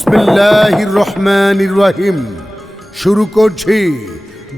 বিসমিল্লাহির রহমানির রহিম শুরু করছি।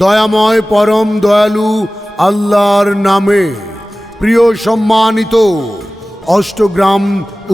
দয়াময় পরম দয়ালু আল্লাহর নামে। প্রিয় সম্মানিত অষ্টগ্রাম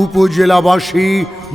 উপজেলাবাসী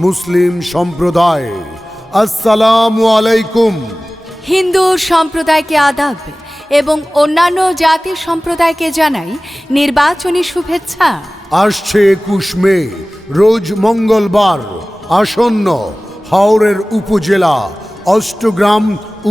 মুসলিম সম্প্রদায় আসসালামু আলাইকুম। হিন্দু সম্প্রদায়কে আদাব এবং অন্যান্য জাতি সম্প্রদায়কে জানাই নির্বাচনী শুভেচ্ছা। আসছে একুশ মে রোজ মঙ্গলবার আসন্ন হাওড়ের উপজেলা, অষ্টগ্রাম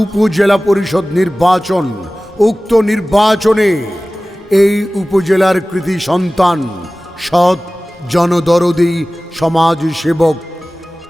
উপজেলা পরিষদ নির্বাচন, উক্ত নির্বাচনে এই উপজেলার কৃতি সন্তান, সৎ জনদরদি সমাজ সেবক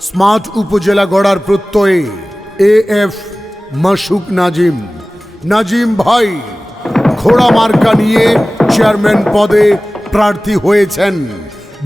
স্মার্ট উপজেলা গড়ার প্রত্যয়ে এ এফ মাসুক নাজিম। নাজিম ভাই, ঘোড়া মার্কা নিয়ে চেয়ারম্যান পদে প্রার্থী হয়েছেন।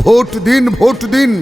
ভোট দিন ভোট দিন,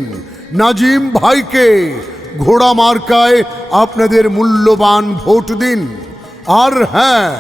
নাজিম ভাইকে ঘোড়া মার্কায় আপনাদের মূল্যবান ভোট দিন। আর হ্যাঁ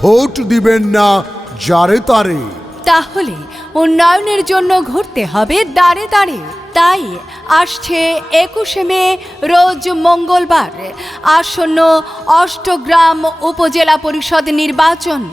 ভোট দিবেন না যারে তারে। তাহলে উন্নয়নের জন্য ঘুরতে হবে দাঁড়ে দাঁড়ে। তাই আসছে একুশে মে, রোজ মঙ্গলবার, আসন্ন অষ্টগ্রাম উপজেলা পরিষদ নির্বাচন।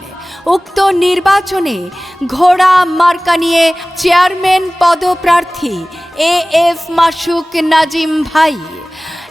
উক্ত নির্বাচনে ঘোড়া মার্কা নিয়ে চেয়ারম্যান পদপ্রার্থী এ এফ মাসুক নাজিম ভাই।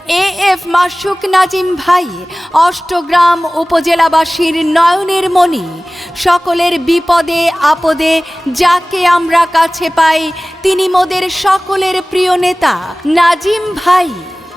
এ এফ মাসুক নাজিম ভাই, অষ্টগ্রাম উপজেলাবাসীর নয়নের মণি। সকলের বিপদে, আপদে, যাকে আমরা কাছে পাই, তিনি মোদের সকলের প্রিয় নেতা, নাজিম ভাই।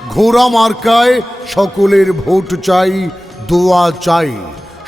ঘোড়া মার্কায় সকলের ভোট চাই, দোয়া চাই।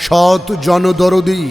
সৎ জনদরদি,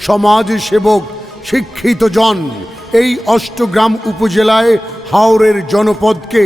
সমাজ সেবক, শিক্ষিত জন, এই অষ্টগ্রাম উপজেলায় হাওড়ের জনপদকে,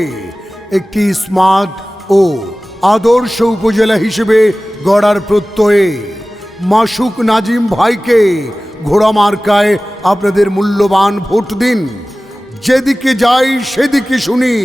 একটি স্মার্ট ও আদর্শ উপজেলা হিসেবে গড়ার প্রত্যয়ে মাসুক নাজিম ভাইকে ঘোড়া মার্কায় আপনাদের মূল্যবান ভোট দিন। যেদিকে যাই সেদিকে শুনি।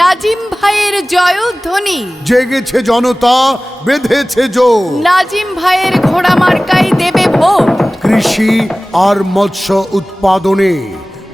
নাজিম ভাইয়ের জয়ধ্বনি। জেগেছে জনতা বেঁধেছে জো নাজিম ভাইয়ের ঘোড়া মার্কাই দেবে ভোট। কৃষি আর মৎস্য উৎপাদনে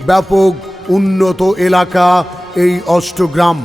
ব্যাপক উন্নত এলাকা এই অষ্টগ্রাম।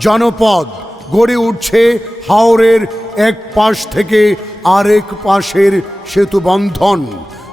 জনপদ গড়ে উঠছে হাওরের এক পাশ থেকে আরেক পাশের সেতু বন্ধন।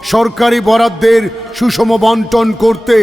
সরকারি বরাদ্দের সুষম বন্টন করতে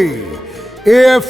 এফ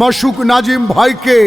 মাসুক নাজিম ভাইকে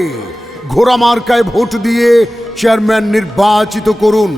ঘোড়া মার্কায় ভোট দিয়ে চেয়ারম্যান নির্বাচিত করুন।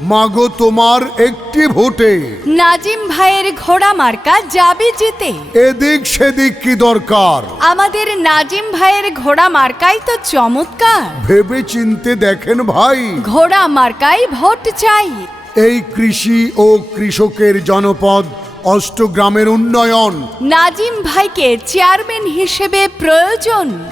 মাগো তোমার একটি ভোটে। নাজিম ভাইয়ের ঘোড়া মার্কা যাবে জিতে। এদিক সেদিক কি দরকার? আমাদের নাজিম ভাইয়ের ঘোড়া মার্কাই তো চমৎকার। ভেবে চিনতে দেখেন ভাই। ঘোড়া মার্কাই ভোট চাই। এই কৃষি ও কৃষকের জনপদ অষ্টগ্রামের উন্নয়ন। নাজিম ভাইকে চেয়ারম্যান হিসেবে প্রয়োজন।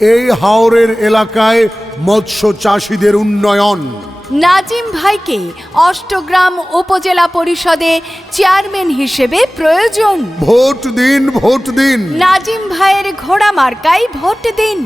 এই হাওরের এলাকায় মৎস্য চাষিদের উন্নয়ন। নাজিম ভাইকে অষ্টগ্রাম উপজেলা পরিষদে চেয়ারম্যান হিসেবে প্রয়োজন। ভোট দিন ভোট দিন। নাজিম ভাইয়ের ঘোড়া মার্কাই ভোট দিন।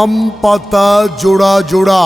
আম পাতা জোড়া জোড়া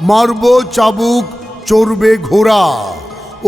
মারব চাবুক চড়বে ঘোড়া।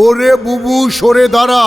ওরে বুবু সরে দাঁড়া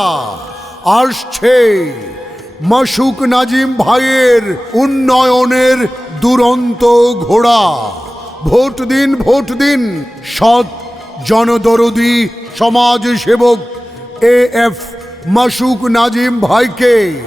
আসছে মাসুক নাজিম ভাইয়ের উন্নয়নের দুরন্ত ঘোড়া। ভোট দিন ভোট দিন। সৎ জনদরদি সমাজ সেবক এ এফ মাসুক নাজিম ভাইকে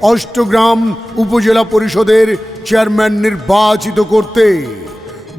অষ্টগ্রাম উপজেলা পরিষদের চেয়ারম্যান নির্বাচিত করতে।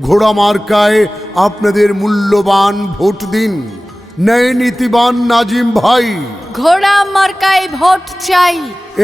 ঘোড়া মার্কায় আপনাদের মূল্যবান ভোট দিন। ন্যায় নীতিবান নাজিম ভাই। ঘোড়া মার্কায় ভোট চাই।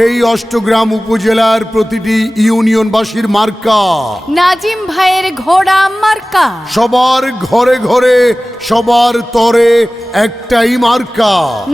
এই অষ্টগ্রাম উপজেলার প্রতিটি ইউনিয়নবাসীর মার্কা। নাজিম ভাইয়ের ঘোড়া মার্কা। সবার ঘরে ঘরে সবার তরে একটাই মার্কা।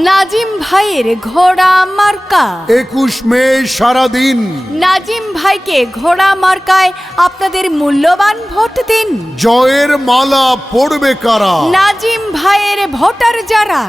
নাজিম ভাইয়ের ঘোড়া মার্কা। একুশ মে সারাদিন। নাজিম ভাইকে ঘোড়া মার্কায় আপনাদের মূল্যবান ভোট দিন। জয়ের মালা পড়বে কারা? নাজিম ভাইয়ের ভোটার যারা।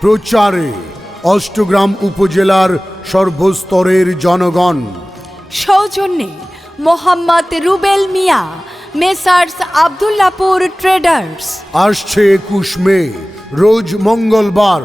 প্রচারে। অষ্টগ্রাম উপজেলার সর্বস্তরের জনগণ। সৌজন্যে মোহাম্মদ রুবেল মিয়া মেসার্স আবদুল্লাপুর ট্রেডার্স। আসছে একুশ মে রোজ মঙ্গলবার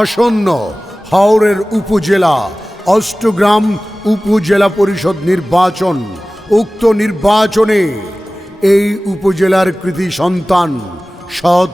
আসন্ন হাওড়ের উপজেলা অষ্টগ্রাম উপজেলা পরিষদ নির্বাচন উক্ত নির্বাচনে এই উপজেলার কৃতি সন্তান সৎ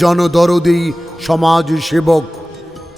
জনদরদি সমাজ সেবক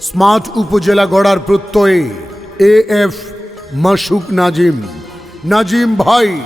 স্মার্ট উপজেলা গড়ার প্রত্যয়ে এ এফ মাসুক নাজিম। নাজিম ভাই,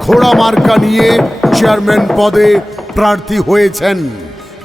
ঘোড়া মার্কা নিয়ে চেয়ারম্যান পদে প্রার্থী হয়েছেন।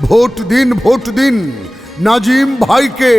ভোট দিন ভোট দিন, নাজিম ভাইকে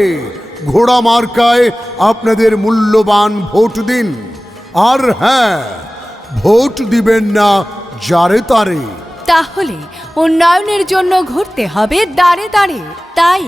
ঘোড়া মার্কায় আপনাদের মূল্যবান ভোট দিন। আর হ্যাঁ ভোট দিবেন না যারে তারে। তাহলে উন্নয়নের জন্য ঘুরতে হবে দাঁড়ে দাঁড়ে। তাই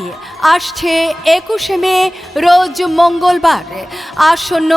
আসছে একুশে মে, রোজ মঙ্গলবার। আসন্ন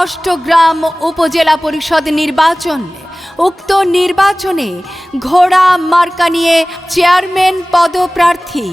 অষ্টগ্রাম উপজেলা পরিষদ নির্বাচন। উক্ত নির্বাচনে ঘোড়া মার্কা নিয়ে চেয়ারম্যান পদপ্রার্থী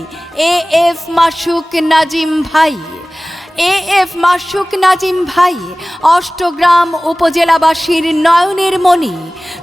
এ এফ মাসুক নাজিম ভাই। এ এফ মাসুক নাজিম ভাই, অষ্টগ্রাম উপজেলাবাসীর নয়নের মণি।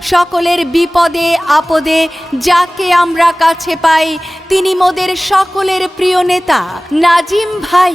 সকলের বিপদে, আপদে, যাকে আমরা কাছে পাই, তিনি মোদের সকলের প্রিয় নেতা, নাজিম ভাই।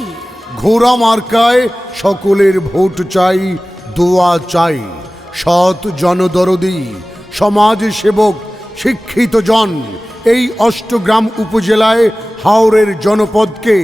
ঘোড়া মার্কায় সকলের ভোট চাই, দোয়া চাই। সৎ জনদরদি, সমাজ সেবক, শিক্ষিত জন, এই অষ্টগ্রাম উপজেলায় হাওরের জনপদকে,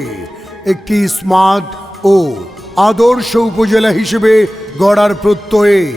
একটি স্মার্ট ও আদর্শ উপজেলা হিসেবে গড়ার প্রত্যয়ে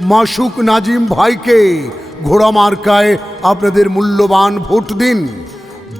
মাসুক নাজিম ভাইকে ঘোড়া মার্কায় আপনাদের মূল্যবান ভোট দিন।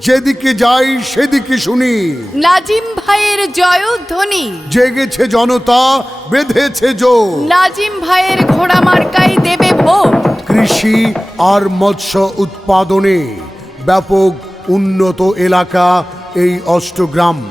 যেদিকে যাই সেদিকে শুনি। নাজিম ভাইয়ের জয়ধ্বনি। জেগেছে জনতা বেঁধেছে জো নাজিম ভাইয়ের ঘোড়া মার্কাই দেবে ভোট। কৃষি আর মৎস্য উৎপাদনে ব্যাপক উন্নত এলাকা এই অষ্টগ্রাম।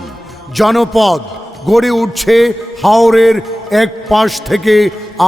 জনপদ গড়ে উঠছে হাওরের এক পাশ থেকে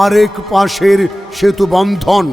আরেক পাশের সেতু বন্ধন।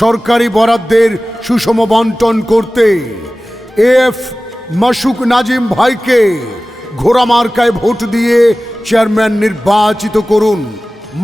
সরকারি বরাদ্দের সুষম বন্টন করতে এফ মাসুক নাজিম ভাইকে ঘোরা মার্কায় ভোট দিয়ে চেয়ারম্যান নির্বাচিত করুন।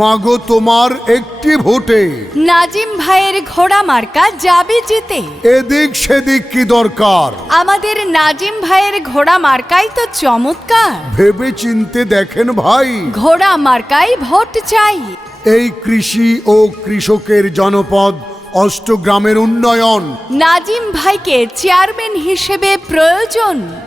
মাগো তোমার একটি ভোটে। নাজিম ভাইয়ের ঘোড়া মার্কা যাবে জিতে। এদিক সেদিক কি দরকার? আমাদের নাজিম ভাইয়ের ঘোড়া মার্কাই তো চমৎকার। ভেবে চিনতে দেখেন ভাই। ঘোড়া মার্কাই ভোট চাই। এই কৃষি ও কৃষকের জনপদ অষ্টগ্রামের উন্নয়ন। নাজিম ভাইকে চেয়ারম্যান হিসেবে প্রয়োজন।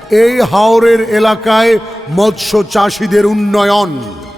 এই হাওরের এলাকায় মৎস্য চাষিদের উন্নয়ন।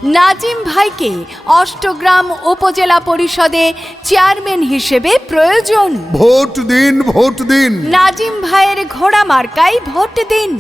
নাজিম ভাইকে অষ্টগ্রাম উপজেলা পরিষদে চেয়ারম্যান হিসেবে প্রয়োজন। ভোট দিন ভোট দিন। নাজিম ভাইয়ের ঘোড়া মার্কাই ভোট দিন।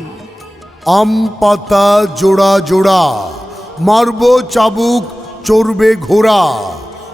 আম পাতা জোড়া জোড়া মারব চাবুক চড়বে ঘোড়া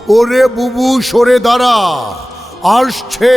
ওরে বুবু সরে দাঁড়া আসছে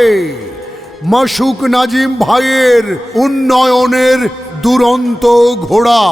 মাসুক নাজিম ভাইয়ের উন্নয়নের দুরন্ত ঘোড়া।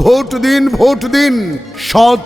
ভোট দিন ভোট দিন। সৎ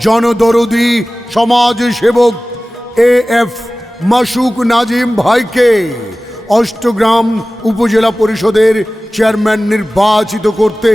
জনদরদি সমাজ সেবক এ এফ মাসুক নাজিম ভাইকে অষ্টগ্রাম উপজেলা পরিষদের চেয়ারম্যান নির্বাচিত করতে।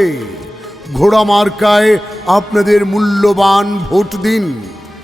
ঘোড়া মার্কায় আপনাদের মূল্যবান ভোট দিন।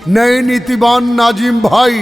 ন্যায় নীতিবান নাজিম ভাই।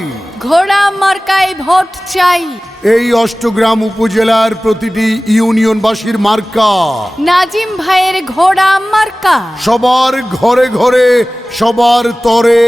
ঘোড়া মার্কায় ভোট চাই। এই অষ্টগ্রাম উপজেলার প্রতিটি ইউনিয়নবাসীর মার্কা। নাজিম ভাইয়ের ঘোড়া মার্কা। সবার ঘরে ঘরে সবার তরে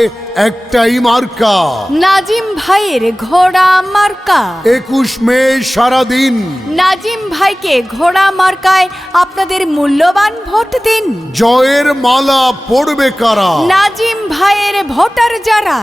একটাই মার্কা। নাজিম ভাইয়ের ঘোড়া মার্কা। একুশ মে সারাদিন। নাজিম ভাইকে ঘোড়া মার্কায় আপনাদের মূল্যবান ভোট দিন। জয়ের মালা পড়বে কারা? নাজিম ভাইয়ের ভোটার যারা।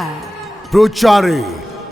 প্রচারে।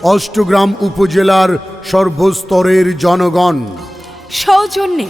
অষ্টগ্রাম উপজেলার সর্বস্তরের জনগণ। সৌজন্যে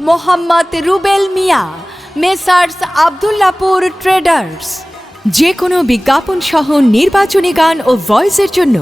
মোহাম্মদ রুবেল মিয়া, মেসার্স আবদুল্লাপুর ট্রেডার্স। যে কোনো বিজ্ঞাপন সহ নির্বাচনী গান ও ভয়েসের জন্য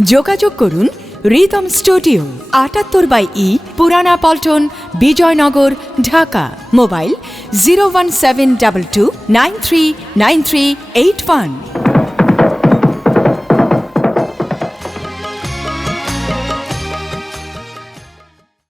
যোগাযোগ করুন রিদম স্টুডিও, আটাত্তর by E, Purana Paltan, Bijoynagar, Dhaka. Mobile zero one seven double two nine three nine three eight one.